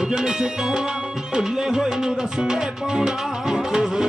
ਭੋਜਨ ਛਕਾਉਣਾ ਭੁੱਲੇ ਹੋਏ ਨੂੰ ਰਸਤੇ ਪਾਉਣਾ। ਭੁੱਲੇ ਹੋਏ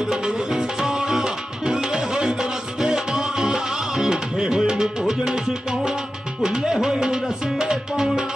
ਨੂੰ ਭੋਜਨ ਛਕਾਉਣਾ ਭੁੱਲੇ ਹੋਏ ਨੂੰ ਰਸਤੇ ਪਾਉਣਾ।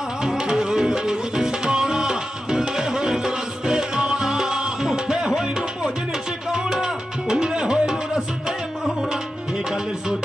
ਭੁੱਲੇ ਹੋਏ ਨੂੰ ਭੋਜਨ ਛਕਾਉਣਾ ਭੁੱਲੇ ਹੋਏ ਨੂੰ ਰਸਤੇ ਪਾਉਣਾ। ਇਹ ਗੱਲ ਸੋਚ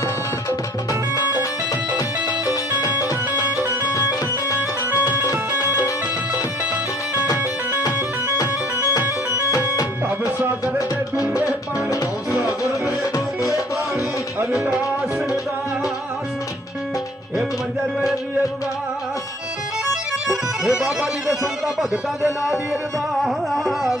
ਸੰਤਾਂ ਭਗਤਾਂ ਦੇ ਨਾਂ ਦੀ ਅਰਦਾਸ।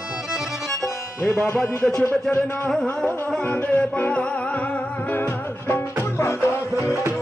ਏ ਬਾਬਾ ਜੀ ਦੇ ਚੁੱਪ ਚਰਨਾਂ ਦੇ ਪਾਸ। ਬਾਬਾ ਫਿਰ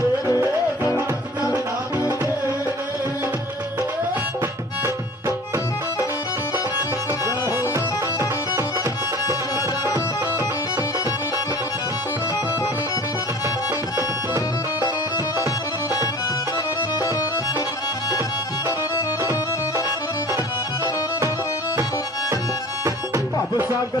ਸਾਗਰ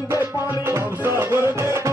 ਦੇ ਪਾਣੀ। ਸਾਗਰ ਦੇ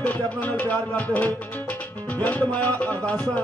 ਦੇ ਚਰਨਾਂ ਨਾਲ ਪਿਆਰ ਕਰਦੇ ਹੋਏ ਬੇਅੰਤ ਮਾਇਆ ਅਰਦਾਸਾਂ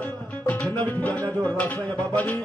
ਜਿੰਨਾ ਵੀ ਖਜ਼ਾਨਾ ਜੋ ਅਰਦਾਸਾਂ ਹੈ ਬਾਬਾ ਜੀ।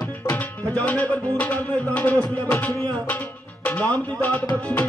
ਖਜ਼ਾਨੇ ਭਰਪੂਰ ਕਰਨੇ ਤੰਦਰੁਸਤੀਆਂ ਬਖਸ਼ਣੀਆਂ ਨਾਮ ਦੀ ਦਾਤ ਬਖਸ਼ਣੀ।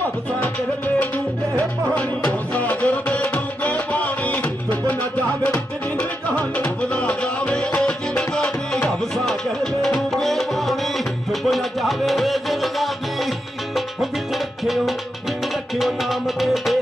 ਭਗਤ ਸਾਹਿਬ ਕਹਿੰਦੇ ਦੂਗੇ ਪਾਣੀ ਹੋਸਾ ਗੁਰਦੇ ਦੂਗੇ ਪਾਣੀ ਸੁਭ ਨਾ ਜਾਵੇ ਵਿੱਚ ਦਿਨ ਕਹਾਣੀ। ਸੁਭ ਜਾਵੇ ਉਹ ਜਿੰਦਾ ਦੀ ਭਗਤ ਸਾਹਿਬ ਕਹਿੰਦੇ ਦੂਗੇ ਪਾਣੀ ਸੁਭ ਨਾ ਜਾਵੇ ਉਹ ਜਿੰਦਾ ਦੀ ਉਹ ਵਿੱਚ ਰੱਖਿਓ ਵਿੱਚ ਰੱਖਿਓ ਨਾਮ ਦੇ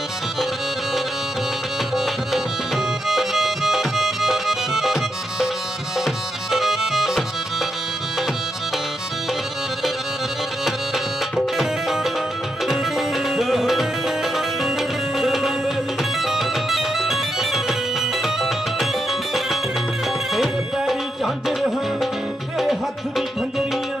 ਦੀ ਖੰਜਰੀਆਂ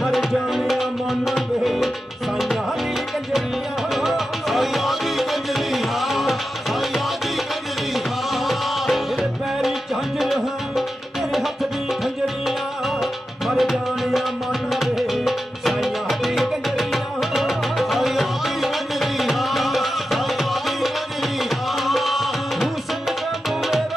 ਮਰ ਜਾਣਿਆ ਮਨ ਵੇ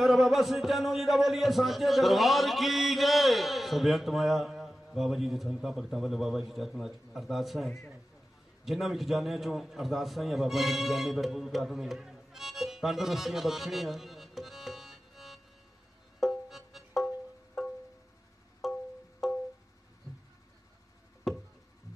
ਜਿਕਰ ਬਾਬਾ ਸੱਚਾਨੋ ਜੀ ਦਾ ਬੋਲੀਏ ਸਾਚੇ ਦਰਬਾਰ ਕੀ ਜੈ। ਸਭਿਅੰਤ ਮਾਇਆ ਬਾਬਾ ਜੀ ਦੇ ਸੰਤਾਂ ਭਗਤਾਂ ਵੱਲੋਂ ਬਾਬਾ ਜੀ ਚਰਨਾਂ ਅਰਦਾਸਾਂ ਹੈ। ਜਿਨ੍ਹਾਂ ਵੀ ਖਜ਼ਾਨਿਆਂ ਚੋਂ ਅਰਦਾਸਾਂ ਹੀ ਆ ਬਾਬਾ ਜੀ ਖਜ਼ਾਨੇ ਭਰਪੂਰ ਕਰਨੇ ਤੰਦਰੁਸਤੀਆਂ ਬਖਸ਼ਣੀਆਂ।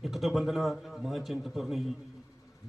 ਇੱਕ ਤੋਂ ਬੰਦਨਾ ਮਾਂ ਚਿੰਤਪੁਰਨੀ ਜੀ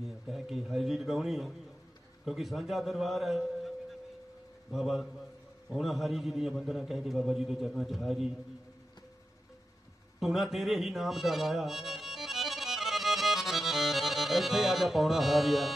ਇਹ ਕਹਿ ਕੇ ਹਾਜ਼ਰੀ ਲਗਾਉਣੀ ਹੈ ਕਿਉਂਕਿ ਸਾਂਝਾ ਦਰਬਾਰ ਹੈ। ਬਾਬਾ ਹੁਣ ਹਰੀ ਜੀ ਦੀਆਂ ਬੰਦਨਾ ਕਹਿ ਕੇ ਬਾਬਾ ਜੀ ਦੇ ਚਰਨਾਂ 'ਚ ਹਾਜ਼ਰੀ ਤੂੰ ਨਾ ਤੇਰੇ ਹੀ ਨਾਮ ਦਾ ਲਾਇਆ। ਇੱਥੇ ਆ ਜਾ ਪਾਉਣਾ ਹਾਰਿਆ।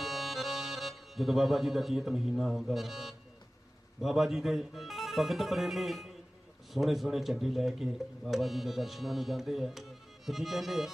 ਜਦੋਂ ਬਾਬਾ ਜੀ ਦਾ ਚੇਤ ਮਹੀਨਾ ਆਉਂਦਾ ਬਾਬਾ ਜੀ ਦੇ ਭਗਤ ਪ੍ਰੇਮੀ ਸੋਹਣੇ ਸੋਹਣੇ ਝੰਡੇ ਲੈ ਕੇ ਬਾਬਾ ਜੀ ਦੇ ਦਰਸ਼ਨਾਂ ਨੂੰ ਜਾਂਦੇ ਆ। ਤੇ ਕੀ ਕਹਿੰਦੇ ਆ?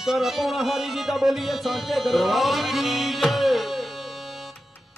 ਜਿਕਰ ਪਾਉਣਾ ਹਰੀ ਜੀ ਦਾ ਬੋਲੀਏ ਸਾਚੇ ਦਰਬਾਰ। ਦਰਬਾਰ ਕੀ ਜੈ?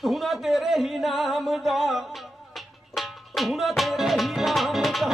ਤੂੰ ਨਾ ਤੇਰੇ ਹੀ ਨਾਮ ਦਾ ਤੂੰ ਨਾ ਤੇਰੇ ਹੀ ਨਾਮ ਦਾ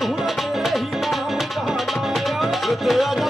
ਤੂੰ ਨਾ ਤੇਰੇ ਹੀ ਨਾਮ ਦਾ ਲਾਇਆ।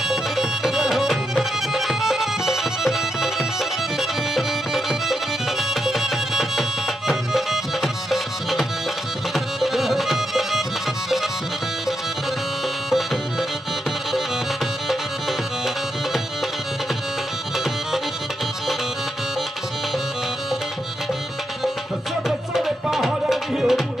you.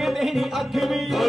ਦੀ ਪਟਕ ਦੇਣੀ ਅੱਖ ਵੀ